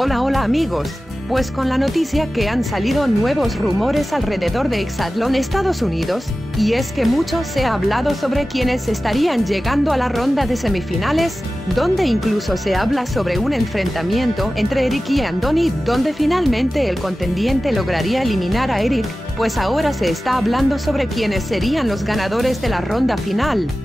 Hola hola amigos, pues con la noticia que han salido nuevos rumores alrededor de Exatlón Estados Unidos, y es que mucho se ha hablado sobre quienes estarían llegando a la ronda de semifinales, donde incluso se habla sobre un enfrentamiento entre Eric y Andoni, donde finalmente el contendiente lograría eliminar a Eric, pues ahora se está hablando sobre quienes serían los ganadores de la ronda final,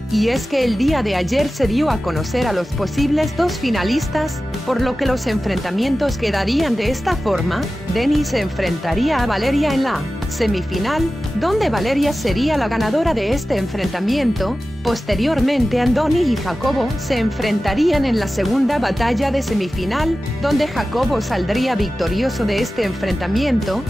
y es que el día de ayer se dio a conocer a los posibles dos finalistas, por lo que los enfrentamientos quedarían de esta forma, Denny se enfrentaría a Valeria en la semifinal, donde Valeria sería la ganadora de este enfrentamiento, posteriormente Andoni y Jacobo se enfrentarían en la segunda batalla de semifinal, donde Jacobo saldría victorioso de este enfrentamiento,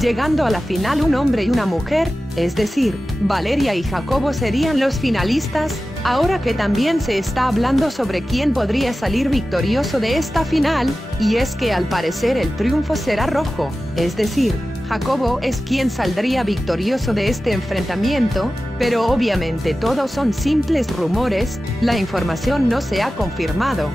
llegando a la final un hombre y una mujer, es decir, Valeria y Jacobo serían los finalistas, ahora que también se está hablando sobre quién podría salir victorioso de esta final, y es que al parecer el triunfo será rojo, es decir, Jacobo es quien saldría victorioso de este enfrentamiento, pero obviamente todos son simples rumores, la información no se ha confirmado.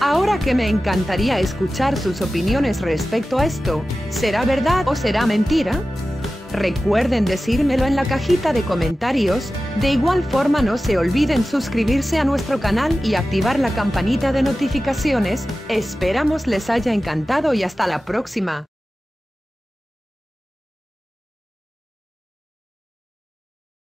Ahora que me encantaría escuchar sus opiniones respecto a esto, ¿será verdad o será mentira? Recuerden decírmelo en la cajita de comentarios, de igual forma no se olviden suscribirse a nuestro canal y activar la campanita de notificaciones, esperamos les haya encantado y hasta la próxima.